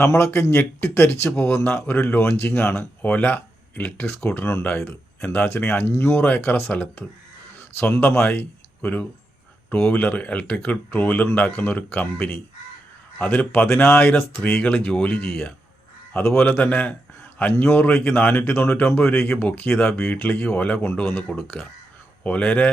നമ്മളൊക്കെ ഞെട്ടിത്തരിച്ച് പോകുന്ന ഒരു ലോഞ്ചിങ് ആണ് ഓല ഇലക്ട്രിക് സ്കൂട്ടറിനുണ്ടായത്. എന്താ വെച്ചിട്ടുണ്ടെങ്കിൽ അഞ്ഞൂറ് ഏക്കർ സ്ഥലത്ത് സ്വന്തമായി ഒരു two wheeler electric two wheeler ഉണ്ടാക്കുന്ന ഒരു കമ്പനി. അതിൽ പതിനായിരം സ്ത്രീകൾ ജോലി ചെയ്യുക. അതുപോലെ തന്നെ അഞ്ഞൂറ് രൂപയ്ക്ക് നാനൂറ്റി തൊണ്ണൂറ്റൊമ്പത് രൂപയ്ക്ക് ബുക്ക് ചെയ്താൽ വീട്ടിലേക്ക് ഓല കൊണ്ടുവന്ന് കൊടുക്കുക. ഓലയുടെ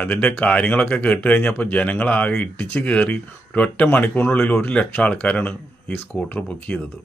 അതിന്റെ കാര്യങ്ങളൊക്കെ കേട്ട് കഴിഞ്ഞപ്പോൾ ജനങ്ങളാകെ ഇട്ടിച്ച് കയറി ഒരൊറ്റ മണിക്കൂറിനുള്ളിൽ ഒരു ലക്ഷം ആൾക്കാരാണ് ഈ സ്കൂട്ടർ ബുക്ക് ചെയ്തത്.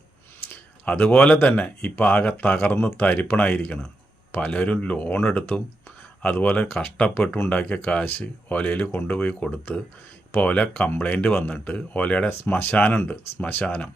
അതുപോലെ തന്നെ ഇപ്പം ആകെ തകർന്ന് തരിപ്പണായിരിക്കണം. പലരും ലോൺ എടുത്തും അതുപോലെ കഷ്ടപ്പെട്ടുണ്ടാക്കിയ കാശ് ഓലയിൽ കൊണ്ടുപോയി കൊടുത്ത് ഇപ്പോൾ ഓല കംപ്ലൈന്റ് വന്നിട്ട് ഓലയുടെ ശ്മശാനമുണ്ട് ശ്മശാനം.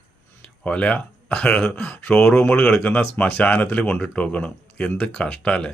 ഓല ഷോറൂമുകൾ കിടക്കുന്ന ശ്മശാനത്തിൽ കൊണ്ടിട്ട് നോക്കണം എന്ത് കഷ്ടമല്ലേ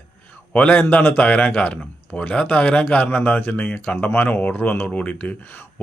ഓല എന്താണ് തകരാൻ കാരണം? ഓല തകരാൻ കാരണം എന്താണെന്ന് വെച്ചിട്ടുണ്ടെങ്കിൽ കണ്ടമാനം ഓർഡർ വന്നതോട് കൂടിയിട്ട്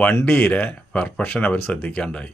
വണ്ടിയിലെ പെർഫെക്ഷൻ അവർ ശ്രദ്ധിക്കാണ്ടായി.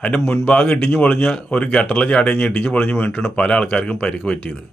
അതിന്റെ മുൻഭാഗം ഇടിഞ്ഞു പൊളിഞ്ഞ് ഒരു ഗട്ടറിൽ ചാടി കഴിഞ്ഞ് ഇടിഞ്ഞു പൊളിഞ്ഞ് വീണിട്ടാണ് പല ആൾക്കാർക്കും പരിക്ക് പറ്റിയത്.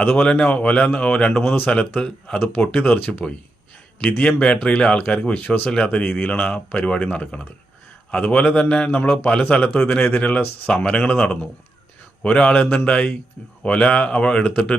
അതുപോലെ തന്നെ ഓല രണ്ട് മൂന്ന് സ്ഥലത്ത് അത് പൊട്ടി തെറിച്ച് പോയി. ലിഥിയം ബാറ്ററിയിൽ ആൾക്കാർക്ക് വിശ്വാസമില്ലാത്ത രീതിയിലാണ് ആ പരിപാടി നടക്കുന്നത് അതുപോലെ തന്നെ നമ്മൾ പല സ്ഥലത്തും ഇതിനെതിരെയുള്ള സമരങ്ങൾ നടന്നു. ഒരാൾ എന്തുണ്ടായി? ഒല അവ എടുത്തിട്ട്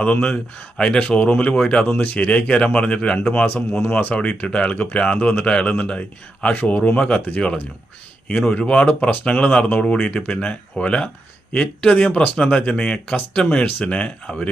അതൊന്ന് അതിന്റെ ഷോറൂമിൽ പോയിട്ട് അതൊന്ന് ശരിയാക്കി തരാൻ പറഞ്ഞിട്ട് രണ്ട് മാസം മൂന്ന് മാസം അവിടെ ഇട്ടിട്ട് അയാൾക്ക് ഭ്രാന്ത് വന്നിട്ട് അയാൾ എന്തുണ്ടായി? ആ ഷോറൂമെ കത്തിച്ച് കളഞ്ഞു. ഇങ്ങനെ ഒരുപാട് പ്രശ്നങ്ങൾ നടന്നോട് കൂടിയിട്ട് പിന്നെ ഒല ഏറ്റവും അധികം പ്രശ്നം എന്താ വെച്ചിട്ടുണ്ടെങ്കിൽ കസ്റ്റമേഴ്സിനെ അവർ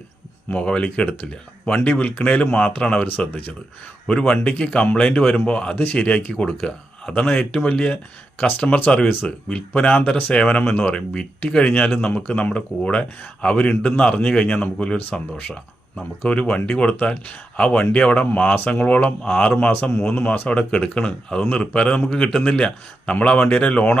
മുഖവിലേക്ക് എടുത്തില്ല. വണ്ടി വിൽക്കണേൽ മാത്രമാണ് അവർ ശ്രദ്ധിച്ചത്. ഒരു വണ്ടിക്ക് കംപ്ലൈന്റ് വരുമ്പോൾ അത് ശരിയാക്കി കൊടുക്കുക. അതാണ് ഏറ്റവും വലിയ കസ്റ്റമർ സർവീസ് വിൽപ്പനാന്തര സേവനം എന്ന് പറയും. വിറ്റ് കഴിഞ്ഞാലും നമുക്ക് നമ്മുടെ കൂടെ അവരുണ്ടെന്ന് അറിഞ്ഞു കഴിഞ്ഞാൽ നമുക്ക് വലിയൊരു സന്തോഷമാണ് നമുക്കൊരു വണ്ടി കൊടുത്താൽ ആ വണ്ടി അവിടെ മാസങ്ങളോളം ആറ് മാസം മൂന്ന് മാസം അവിടെ കിടക്കണ്. അതൊന്നും റിപ്പയർ നമുക്ക് കിട്ടുന്നില്ല. നമ്മൾ ആ വണ്ടിയുടെ ലോൺ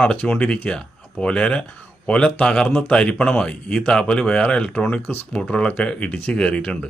അടച്ചുകൊണ്ടിരിക്കുക. അപ്പോൾ പോലെ ഒല തകർന്ന് തരിപ്പണമായി. ഈ താപ്പൽ വേറെ ഇലക്ട്രോണിക് സ്കൂട്ടറുകളൊക്കെ ഇടിച്ച് കയറിയിട്ടുണ്ട്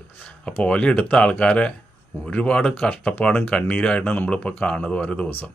അപ്പോൾ ഓല എടുത്ത ആൾക്കാരെ ഒരുപാട് കഷ്ടപ്പാടും കണ്ണീരായിട്ടാണ് നമ്മളിപ്പോൾ കാണുന്നത് ഓരോ ദിവസം.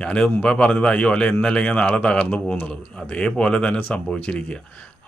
ഞാൻ മുമ്പേ പറഞ്ഞത് അയ്യോ അല്ല എന്നല്ലെങ്കിൽ നാളെ തകർന്നു പോകുന്നുള്ളത് അതേപോലെ തന്നെ സംഭവിച്ചിരിക്കുക.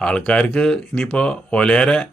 ആൾക്കാർക്ക് ഇനിയിപ്പോൾ ഒലേരെ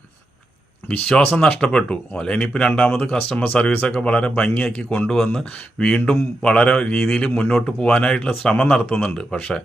വിശ്വാസം നഷ്ടപ്പെട്ടു. ഓല ഇനിയിപ്പോൾ രണ്ടാമത് കസ്റ്റമർ സർവീസൊക്കെ വളരെ ഭംഗിയാക്കി കൊണ്ടുവന്ന് വീണ്ടും വളരെ രീതിയിൽ മുന്നോട്ട് പോകാനായിട്ടുള്ള ശ്രമം നടത്തുന്നുണ്ട്. പക്ഷേ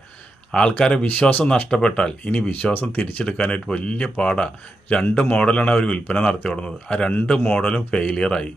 ആൾക്കാരെ വിശ്വാസം നഷ്ടപ്പെട്ടാൽ ഇനി വിശ്വാസം തിരിച്ചെടുക്കാനായിട്ട് വലിയ പാടാണ് രണ്ട് മോഡലാണ് അവർ വിൽപ്പന നടത്തി തുടങ്ങുന്നത് ആ രണ്ട് മോഡലും ഫെയിലിയറായി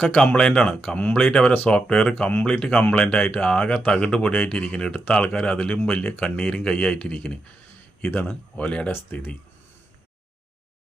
ഒക്കെ കംപ്ലൈന്റ് ആണ്. കംപ്ലീറ്റ് അവരെ സോഫ്റ്റ്വെയർ കംപ്ലീറ്റ് കംപ്ലൈന്റ് ആയിട്ട് ആകെ തകിട് പൊടിയായിട്ടിരിക്കുന്നു എടുത്ത ആൾക്കാർ അതിലും വലിയ കണ്ണീരും കൈയായിട്ടിരിക്കുന്നു ഇതാണ് ഒലയുടെ സ്ഥിതി.